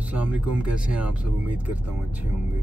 अस्सलाम वालेकुम कैसे हैं आप सब? उम्मीद करता हूँ अच्छे होंगे।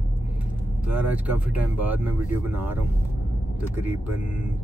तो यार आज काफ़ी टाइम बाद मैं वीडियो बना रहा हूँ। तकरीबन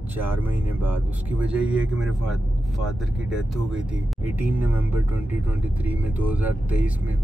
चार महीने बाद। उसकी वजह ये है कि मेरे फा, फादर की डेथ हो गई थी। 18 नवंबर 2023 में 2023 में।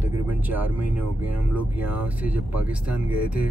तकरीबन चार महीने हो गए हम लोग यहाँ से जब पाकिस्तान गए थे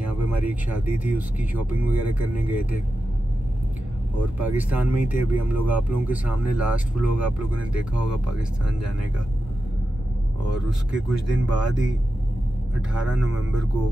यहाँ पे हमारी एक शादी थी। उसकी शॉपिंग वगैरह करने गए थे। और पाकिस्तान में ही थे अभी हम लोग। आप लोगों के सामने लास्ट व्लॉग आप लोगों ने देखा होगा पाकिस्तान जाने का। और उसके कुछ दिन बाद ही 18 नवंबर को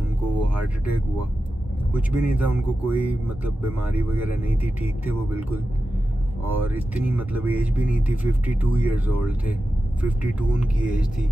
उनको वो हार्ट अटैक हुआ। कुछ भी नहीं था, उनको कोई मतलब बीमारी वगैरह नहीं थी, ठीक थे वो बिल्कुल। और इतनी मतलब एज भी नहीं थी 52 टू ईयर्स ओल्ड थे। 52 उनकी एज थी।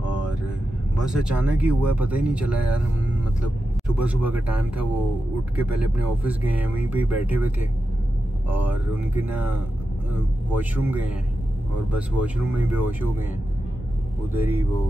और बस अचानक ही हुआ, पता ही नहीं चला यार, हम मतलब सुबह सुबह का टाइम था, वो उठ के पहले अपने ऑफ़िस गए हैं, वहीं पे ही बैठे हुए थे। और उनके ना वॉशरूम गए हैं और बस वॉशरूम में ही बेहोश हो गए हैं। उधर ही वो,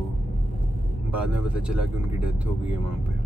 बाद में पता चला कि उनकी डेथ हो गई है वहाँ पे।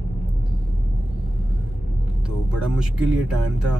तो बड़ा मुश्किल ये टाइम था।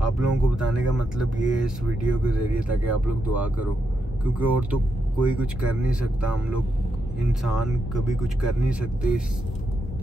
आप लोगों को बताने का मतलब ये है इस वीडियो के ज़रिए, ताकि आप लोग दुआ करो। क्योंकि और तो कोई कुछ कर नहीं सकता, हम लोग इंसान कभी कुछ कर नहीं सकते इस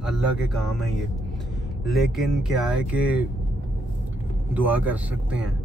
अल्लाह के काम है ये। लेकिन क्या है कि दुआ कर सकते हैं।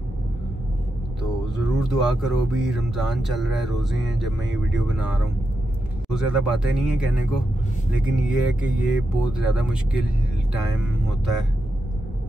तो ज़रूर दुआ करो, अभी रमज़ान चल रहा है, रोज़े हैं, जब मैं ये वीडियो बना रहा हूँ। बहुत तो ज़्यादा बातें नहीं है कहने को, लेकिन ये है कि ये बहुत ज़्यादा मुश्किल टाइम होता है।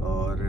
और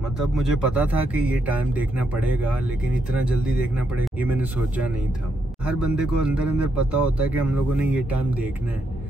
मतलब मुझे पता था कि ये टाइम देखना पड़ेगा, लेकिन इतना जल्दी देखना पड़ेगा, ये मैंने सोचा नहीं था। हर बंदे को अंदर अंदर पता होता है कि हम लोगों ने ये टाइम देखना है।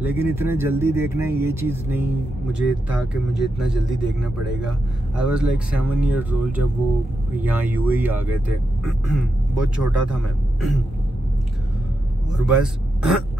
लेकिन इतना जल्दी देखना है ये चीज़ नहीं मुझे था कि मुझे इतना जल्दी देखना पड़ेगा। I was like seven years old जब वो यहाँ यू e आ गए थे। बहुत छोटा था मैं। और बस,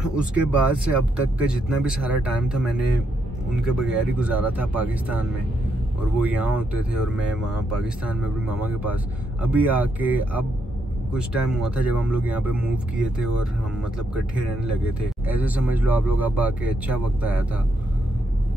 उसके बाद से अब तक का जितना भी सारा टाइम था मैंने उनके बगैर ही गुजारा था पाकिस्तान में। और वो यहाँ होते थे और मैं वहाँ पाकिस्तान में अपनी मामा के पास। अभी आके, अब कुछ टाइम हुआ था जब हम लोग यहाँ पे मूव किए थे और हम मतलब इकट्ठे रहने लगे थे। ऐसे समझ लो आप लोग अब आके अच्छा वक्त आया था।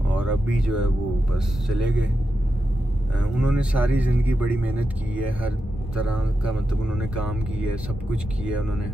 और अभी जो है वो बस चले गए। उन्होंने सारी ज़िंदगी बड़ी मेहनत की है, हर तरह का मतलब उन्होंने काम किया है, सब कुछ किया है उन्होंने,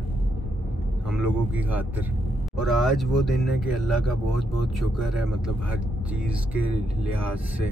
हम लोगों की खातिर। और आज वो दिन है कि अल्लाह का बहुत बहुत शुक्र है मतलब हर चीज़ के लिहाज से।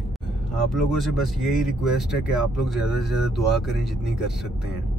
आप लोगों से बस यही रिक्वेस्ट है कि आप लोग ज़्यादा से ज़्यादा दुआ करें जितनी कर सकते हैं।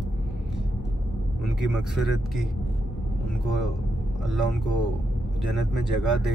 उनकी मकसरत की। उनको अल्लाह उनको जन्नत में जगह दे।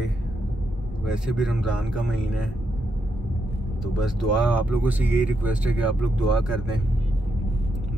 वैसे भी रमज़ान का महीना है। तो बस दुआ, आप लोगों से यही रिक्वेस्ट है कि आप लोग दुआ कर दें।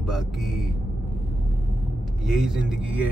बाकी यही ज़िंदगी है।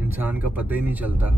इंसान का पता ही नहीं चलता।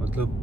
मतलब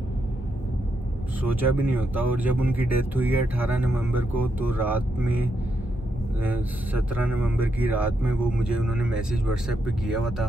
सोचा भी नहीं होता। और जब उनकी डेथ हुई है अठारह नवंबर को तो रात में सत्रह नवंबर की रात में वो मुझे, उन्होंने मैसेज व्हाट्सएप पे किया हुआ था।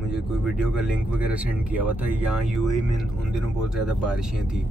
मुझे कोई वीडियो का लिंक वगैरह सेंड किया हुआ था। यहाँ यूए में उन दिनों बहुत ज़्यादा बारिशें थी।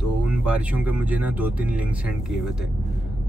तो उन बारिशों के मुझे ना दो तीन लिंक सेंड किए हुए थे।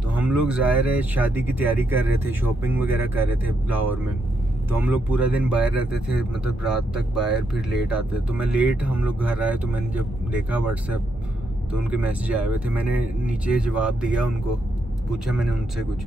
तो हम लोग ज़ाहिर है शादी की तैयारी कर रहे थे शॉपिंग वगैरह कर रहे थे लाहौर में। तो हम लोग पूरा दिन बाहर रहते थे मतलब रात तक बाहर, फिर लेट आते। तो मैं लेट हम लोग घर आए तो मैंने जब देखा व्हाट्सएप तो उनके मैसेज आए हुए थे। मैंने नीचे जवाब दिया उनको, पूछा मैंने उनसे कुछ।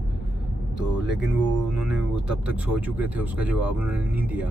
तो लेकिन वो उन्होंने, वो तब तक सो चुके थे, उसका जवाब उन्होंने नहीं दिया।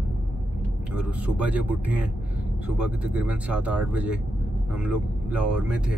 और सुबह जब उठे हैं, सुबह के तकरीबन सात आठ बजे, हम लोग लाहौर में थे,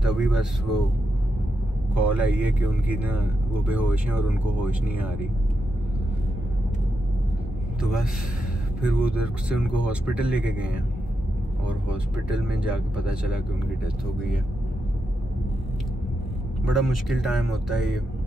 तभी बस वो कॉल आई है कि उनकी ना, वो बेहोश हैं और उनको होश नहीं आ रही। तो बस, फिर वो उधर से उनको हॉस्पिटल लेके गए हैं, और हॉस्पिटल में जाके पता चला कि उनकी डेथ हो गई है। बड़ा मुश्किल टाइम होता है ये।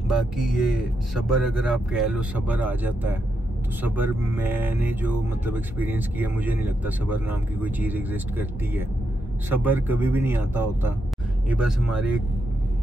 बाकी ये सब्र अगर आप कह लो सब्र आ जाता है तो सब्र मैंने जो मतलब एक्सपीरियंस किया, मुझे नहीं लगता सब्र नाम की कोई चीज़ एग्जिस्ट करती है। सब्र कभी भी नहीं आता होता। ये बस हमारे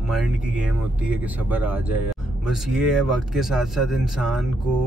माइंड की गेम होती है कि सब्र आ जाए। बस ये है वक्त के साथ साथ इंसान को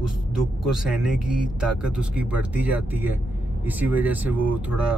उस दुख को सहने की ताकत उसकी बढ़ती जाती है। इसी वजह से वो थोड़ा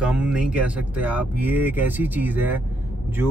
कम नहीं कह सकते। आप, ये एक ऐसी चीज़ है जो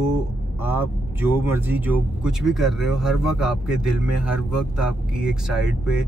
आप जो मर्ज़ी, जो कुछ भी कर रहे हो, हर वक्त आपके दिल में, हर वक्त आपकी एक साइड पे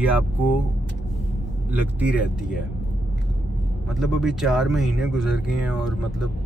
ये आपको लगती रहती है। मतलब अभी चार महीने गुजर गए हैं और मतलब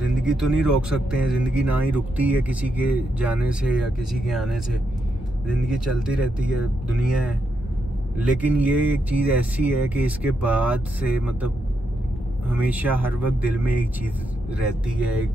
ज़िंदगी तो नहीं रोक सकते हैं, ज़िंदगी ना ही रुकती है किसी के जाने से या किसी के आने से। ज़िंदगी चलती रहती है, दुनिया है। लेकिन ये एक चीज़ ऐसी है कि इसके बाद से मतलब हमेशा हर वक्त दिल में एक चीज़ रहती है, एक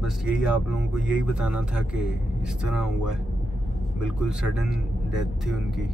बस यही आप लोगों को यही बताना था कि इस तरह हुआ है। बिल्कुल सडन डेथ थी उनकी।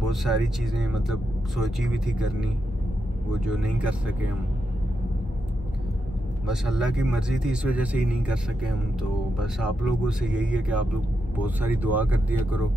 बहुत सारी चीज़ें मतलब सोची भी थी करनी, वो जो नहीं कर सके हम। बस अल्लाह की मर्ज़ी थी, इस वजह से ही नहीं कर सके हम। तो बस आप लोगों से यही है कि आप लोग बहुत सारी दुआ कर दिया करो।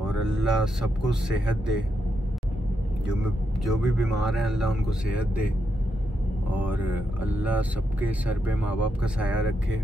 और अल्लाह सबको सेहत दे। जो जो भी बीमार हैं, अल्लाह उनको सेहत दे। और अल्लाह सबके सर पे माँ बाप का साया रखे।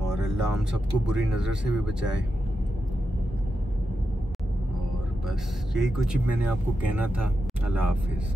और अल्लाह हम सबको बुरी नज़र से भी बचाए। और बस यही कुछ मैंने आपको कहना था। अल्लाह हाफिज़।